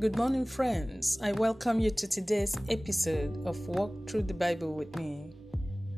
Good morning, friends. I welcome you to today's episode of Walk Through the Bible with me.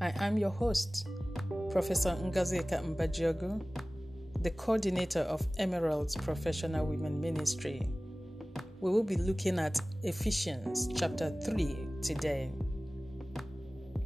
I am your host, Professor Ngazeka Mbajiogu, the coordinator of Emerald's Professional Women Ministry. We will be looking at Ephesians chapter 3 today.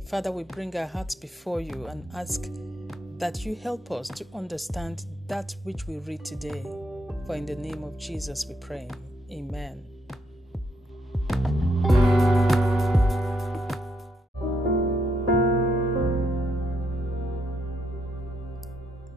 Father, we bring our hearts before you and ask that you help us to understand that which we read today. For in the name of Jesus we pray. Amen.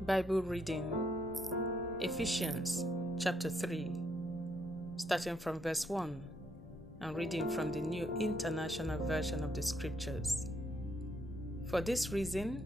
Bible reading Ephesians chapter 3, starting from verse 1 and reading from the New International Version of the Scriptures. For this reason,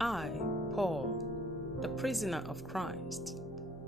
I, Paul, the prisoner of Christ,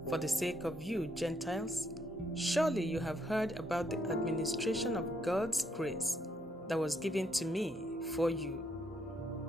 for the sake of you, Gentiles, surely you have heard about the administration of God's grace that was given to me for you.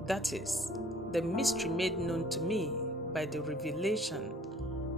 That is, the mystery made known to me by the revelation,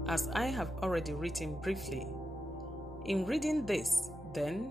as I have already written briefly. In reading this, then,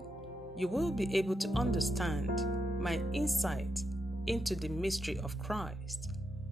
you will be able to understand my insight into the mystery of Christ,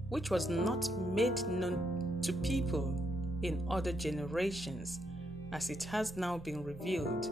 which was not made known to people in other generations, as it has now been revealed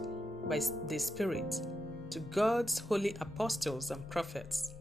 by the Spirit to God's holy apostles and prophets.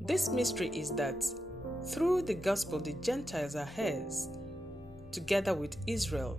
This mystery is that through the gospel, the Gentiles are heirs, together with Israel,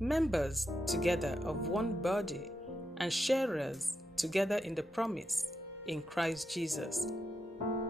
members together of one body, and sharers together in the promise in Christ Jesus.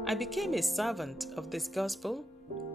I became a servant of this gospel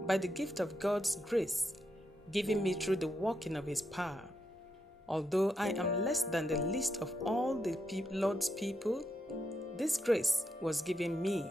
by the gift of God's grace given me through the working of his power. Although I am less than the least of all the Lord's people, this grace was given me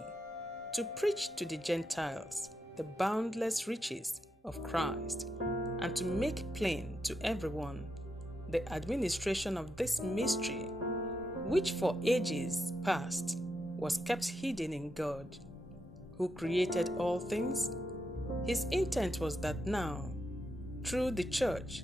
to preach to the Gentiles the boundless riches of Christ and to make plain to everyone the administration of this mystery, which for ages past was kept hidden in God, who created all things. His intent was that now, through the church,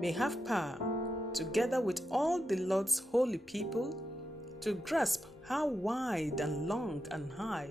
may have power, together with all the Lord's holy people, to grasp how wide and long and high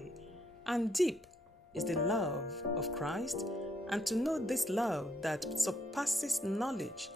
and deep is the love of Christ and to know this love that surpasses knowledge,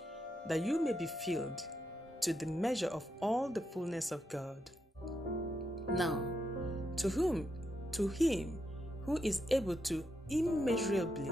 that you may be filled to the measure of all the fullness of God. Now, to whom, to him who is able to immeasurably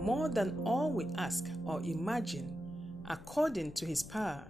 more than all we ask or imagine, according to his power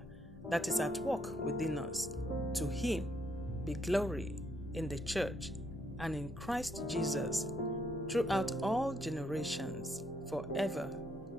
that is at work within us, to him be glory in the church and in Christ Jesus throughout all generations forever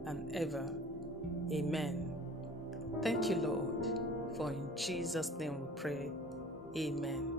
and ever. Amen. Thank you, Lord, for in Jesus' name we pray. Amen.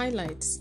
Highlights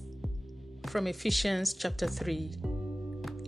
from Ephesians chapter 3.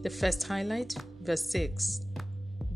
The first highlight, verse 6.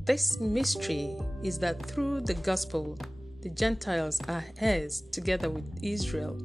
This mystery is that through the gospel, the Gentiles are heirs together with Israel,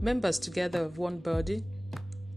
members together of one body,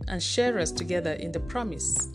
and sharers together in the promise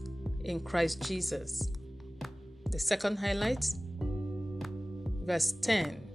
in Christ Jesus. The second highlight, verse 10,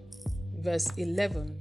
verse 11,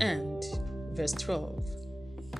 and verse 12.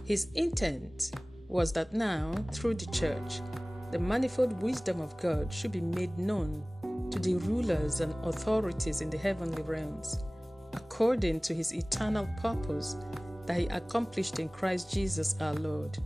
His intent was that now, through the church, the manifold wisdom of God should be made known to the rulers and authorities in the heavenly realms, according to his eternal purpose that he accomplished in Christ Jesus our Lord.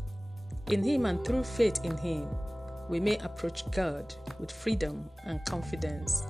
In him and through faith in him, we may approach God with freedom and confidence.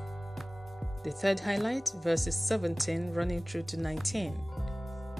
The third highlight, verses 17 running through to 19.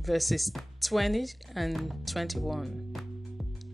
verses 20 and 21.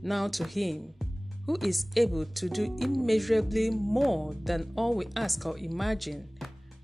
Now to him who is able to do immeasurably more than all we ask or imagine,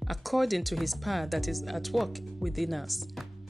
according to his power that is at work within us.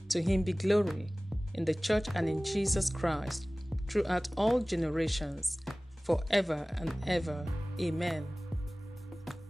To him be glory in the church and in Jesus Christ throughout all generations, forever and ever. Amen.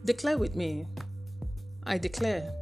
Declare with me I declare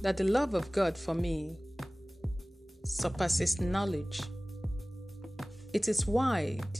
that the love of God for me surpasses knowledge it is wide,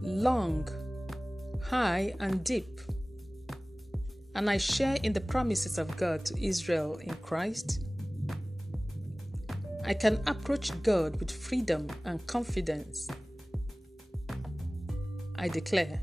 long, high, and deep. And I share in the promises of God to Israel in Christ. I can approach God with freedom and confidence. I declare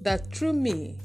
that through me,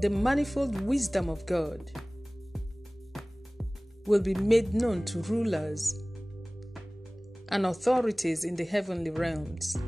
the manifold wisdom of God will be made known to rulers and authorities in the heavenly realms.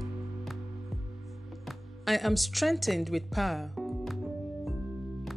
I am strengthened with power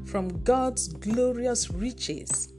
from God's glorious riches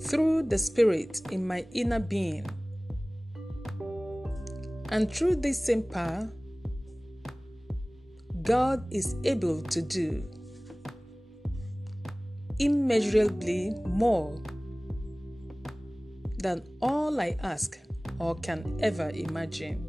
through the Spirit in my inner being. And through this same power, God is able to do immeasurably more than all I ask or can ever imagine.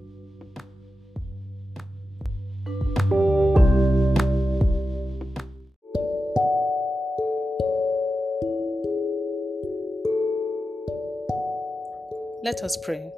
Let us pray.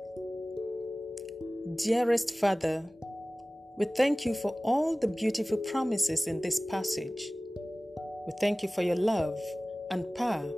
Dearest Father, we thank you for all the beautiful promises in this passage. We thank you for your love and power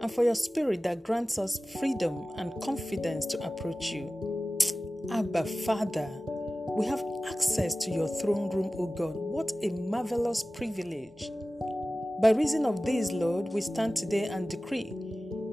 and for your spirit that grants us freedom and confidence to approach you. Abba, Father, we have access to your throne room, O God. What a marvelous privilege. By reason of this, Lord, we stand today and decree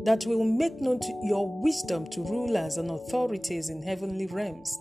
that we will make known your wisdom to rulers and authorities in heavenly realms.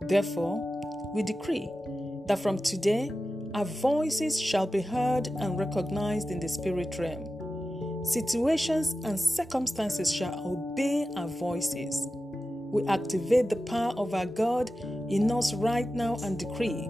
Therefore, we decree that from today our voices shall be heard and recognized in the spirit realm. Situations and circumstances shall obey our voices. We activate the power of our God in us right now and decree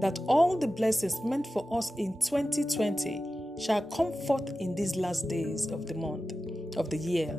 that all the blessings meant for us in 2020 shall come forth in these last days of the month, of the year.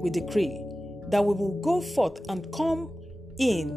We decree that we will go forth and come in,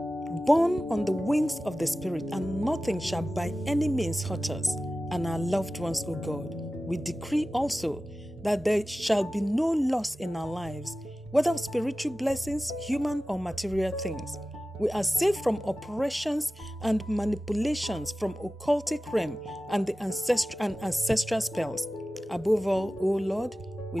borne on the wings of the Spirit, and nothing shall by any means hurt us and our loved ones, O God we decree also that there shall be no loss in our lives, whether of spiritual blessings, human or material things. We are safe from operations and manipulations from occultic realm and the ancestral and ancestral spells. Above all, O Lord, we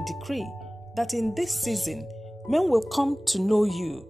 decree that in this season men will come to know you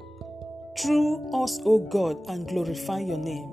through us, O God, and glorify your name.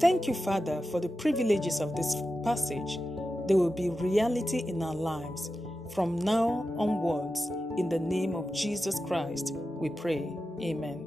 Thank you, Father, for the privileges of this passage they will be reality in our lives from now onwards. In the name of Jesus Christ, we pray. Amen.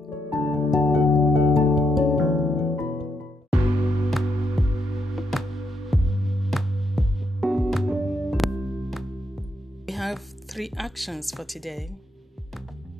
We have three actions for today.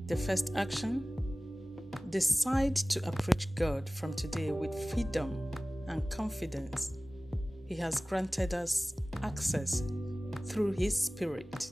The first action decide to approach God from today with freedom and confidence. He has granted us access through His Spirit.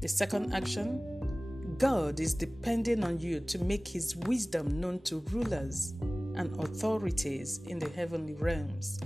The second action God is depending on you to make His wisdom known to rulers and authorities in the heavenly realms.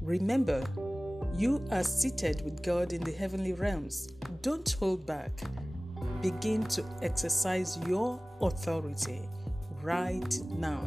Remember, you are seated with God in the heavenly realms. Don't hold back. Begin to exercise your authority right now.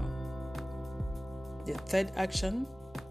The third action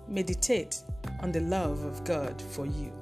meditate on the love of God for you.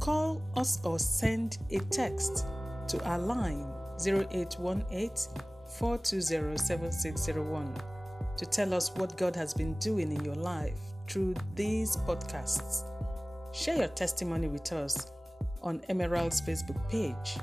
Call us or send a text to our line 0818 420 7601 to tell us what God has been doing in your life through these podcasts. Share your testimony with us on Emerald's Facebook page.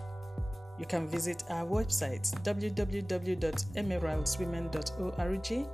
You can visit our website www.emeraldswomen.org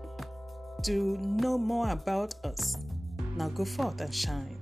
to know more about us. Now go forth and shine,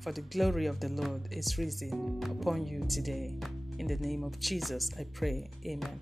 for the glory of the Lord is risen upon you today. In the name of Jesus, I pray. Amen.